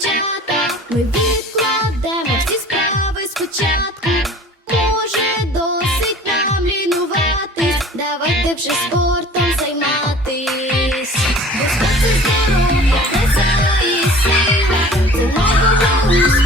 дівчата, ми відкладемо всі справи спочатку. Може, досить нам лінуватись, давайте вже спортом займатись. Бо це здоров'я, це і сила, це нового успіху.